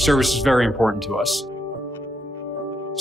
service is very important to us.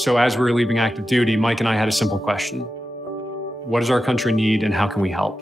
So, as we were leaving active duty, Mike and I had a simple question What does our country need and how can we help?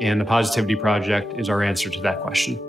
And the Positivity Project is our answer to that question.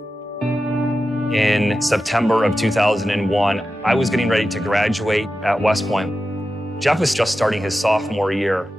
In September of 2001, I was getting ready to graduate at West Point. Jeff was just starting his sophomore year.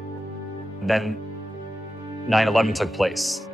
Then 9 11 took place.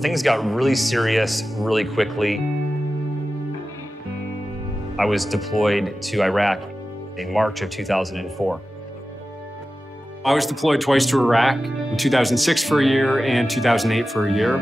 Things got really serious really quickly. I was deployed to Iraq in March of 2004. I was deployed twice to Iraq in 2006 for a year and 2008 for a year.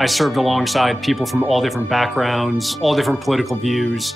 I served alongside people from all different backgrounds, all different political views.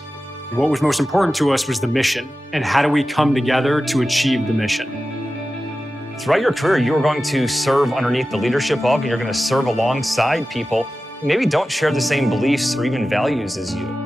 What was most important to us was the mission and how do we come together to achieve the mission. Throughout your career, you are going to serve underneath the leadership of, and you're going to serve alongside people who maybe don't share the same beliefs or even values as you.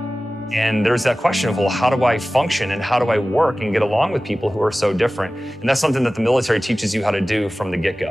And there's that question of, well, how do I function and how do I work and get along with people who are so different? And that's something that the military teaches you how to do from the get go.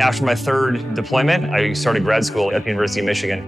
After my third deployment, I started grad school at the University of Michigan.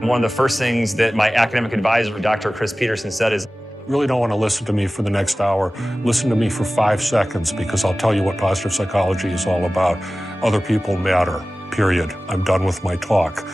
And one of the first things that my academic advisor, Dr. Chris Peterson, said is, really don't want to listen to me for the next hour. Listen to me for five seconds because I'll tell you what positive psychology is all about. Other people matter, period. I'm done with my talk.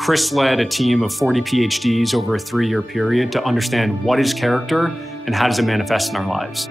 Chris led a team of 40 PhDs over a three year period to understand what is character and how does it manifest in our lives.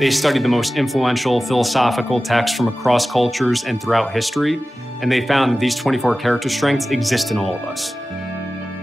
They studied the most influential philosophical texts from across cultures and throughout history, and they found that these 24 character strengths exist in all of us.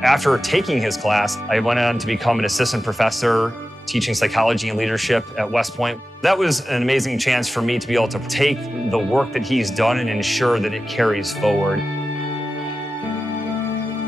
After taking his class, I went on to become an assistant professor teaching psychology and leadership at West Point. That was an amazing chance for me to be able to take the work that he's done and ensure that it carries forward.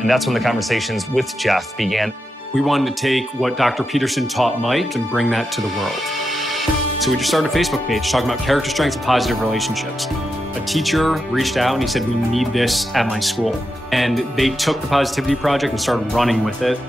And that's when the conversations with Jeff began. We wanted to take what Dr. Peterson taught Mike and bring that to the world. So we just started a Facebook page talking about character strengths and positive relationships. A teacher reached out and he said, We need this at my school. And they took the Positivity Project and started running with it.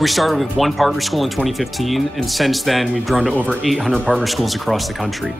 We started with one partner school in 2015, and since then, we've grown to over 800 partner schools across the country.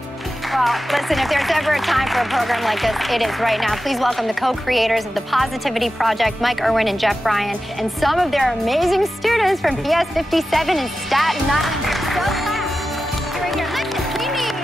Well, listen, if there's ever a time for a program like this, it is right now. Please welcome the co-creators of the Positivity Project, Mike Erwin and Jeff Bryan, and some of their amazing students from PS 57 and Staten Island. So fast. Right here. Listen, we need,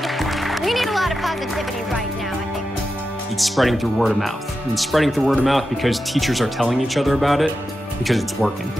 we need a lot of positivity right now, I think. It's spreading through word of mouth. And it's spreading through word of mouth because teachers are telling each other about it because it's working.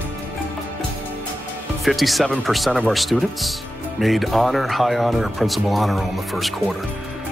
57% of our students made honor, high honor, or principal honor in the first quarter.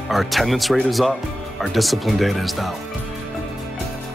Our attendance rate is up, our discipline data is down.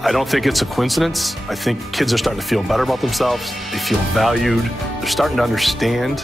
I don't think it's a coincidence. I think kids are starting to feel better about themselves. They feel valued. They're starting to understand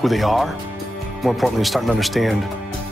who they are. More importantly, they're starting to understand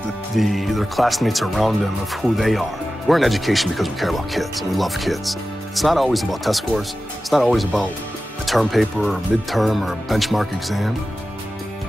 the, the, their classmates around them of who they are. We're in education because we care about kids and we love kids. It's not always about test scores. It's not always about a term paper or a midterm or a benchmark exam.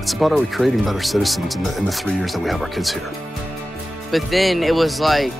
It's about are we creating better citizens in the, in the three years that we have our kids here. But then it was like,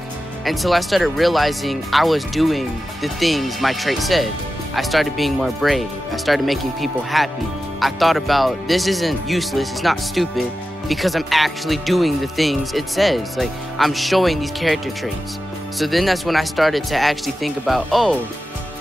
until I started realizing I was doing the things my trait said. I started being more brave. I started making people happy. I thought about this isn't useless, it's not stupid, because I'm actually doing the things it says. Like, I'm showing these character traits. So then that's when I started to actually think about, oh,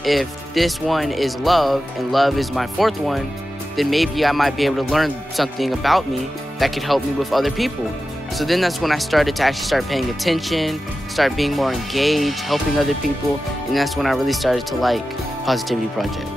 if this one is love and love is my fourth one, then maybe I might be able to learn something about me that could help me with other people. So then that's when I started to actually start paying attention, start being more engaged, helping other people, and that's when I really started to like Positivity Project.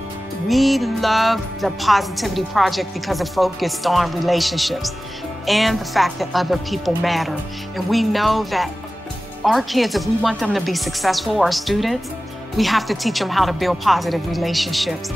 We love the Positivity Project because it focused on relationships and the fact that other people matter. And we know that our kids, if we want them to be successful, our students, we have to teach them how to build positive relationships.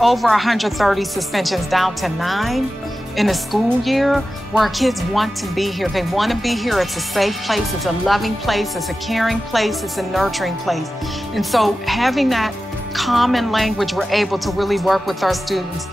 Over 130 suspensions down to nine in a school year where kids want to be here. They want to be here. It's a safe place, it's a loving place, it's a caring place, it's a nurturing place. And so having that common language, we're able to really work with our students.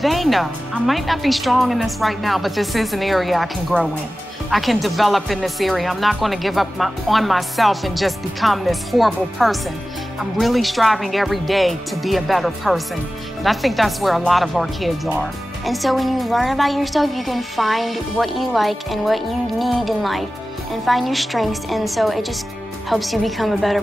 They know I might not be strong in this right now, but this is an area I can grow in. I can develop in this area. I'm not going to give up my, on myself and just become this horrible person. I'm really striving every day to be a better person. And I think that's where a lot of our kids are. And so when you learn about yourself, you can find what you like and what you need in life and find your strengths. And so it just helps you become a better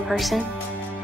person.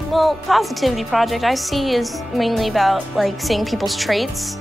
Well, Positivity Project I see is mainly about like seeing people's traits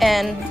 and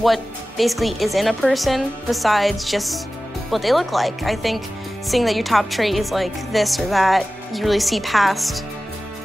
what basically is in a person besides just what they look like. I think seeing that your top trait is like this or that, you really see past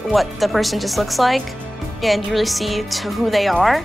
what the person just looks like and you really see to who they are.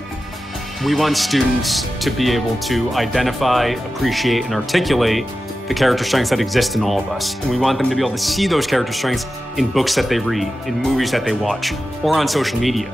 We want students to be able to identify, appreciate, and articulate the character strengths that exist in all of us. And we want them to be able to see those character strengths in books that they read, in movies that they watch, or on social media.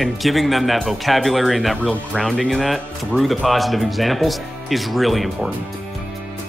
And giving them that vocabulary and that real grounding in that through the positive examples is really important.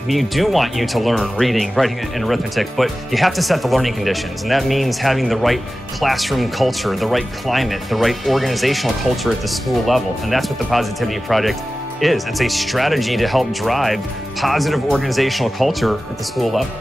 We do want you to learn reading, writing, and arithmetic, but you have to set the learning conditions. And that means having the right classroom culture, the right climate, the right organizational culture at the school level. And that's what the Positivity Project is. It's a strategy to help drive positive organizational culture at the school level.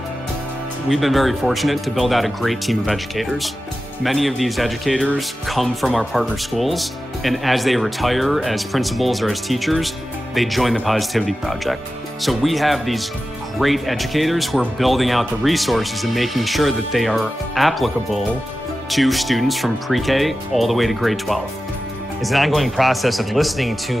We've been very fortunate to build out a great team of educators. Many of these educators come from our partner schools, and as they retire as principals or as teachers, they join the Positivity Project. So we have these great educators who are building out the resources and making sure that they are applicable to students from pre K all the way to grade 12 It's an ongoing process of listening to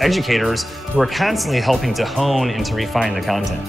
educators who are constantly helping to hone and to refine the content.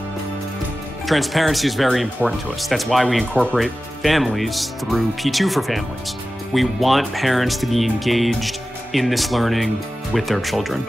Transparency is very important to us. That's why we incorporate families through P2 for Families. We want parents to be engaged in this learning with their children.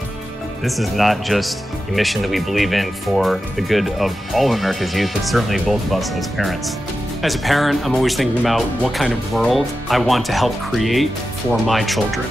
This is not just a mission that we believe in for the good of all of America's youth, but certainly both of us as parents. As a parent, I'm always thinking about what kind of world I want to help create for my children.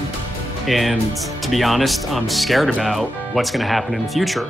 And to be honest, I'm scared about what's going to happen in the future.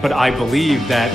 But I believe that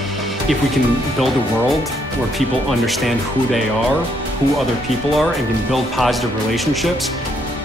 if we can build a world where people understand who they are, who other people are, and can build positive relationships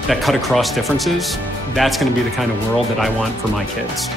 that cut across differences, that's going to be the kind of world that I want for my kids.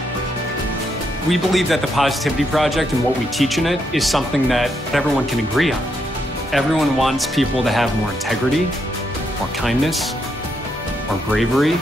We believe that the Positivity Project and what we teach in it is something that everyone can agree on. Everyone wants people to have more integrity, more kindness, more bravery,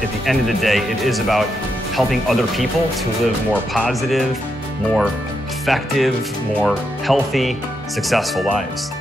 at the end of the day, it is about helping other people to live more positive, more effective, more healthy, successful lives.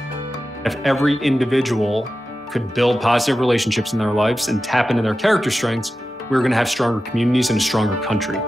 If every individual could build positive relationships in their lives and tap into their character strengths, we're going to have stronger communities and a stronger country.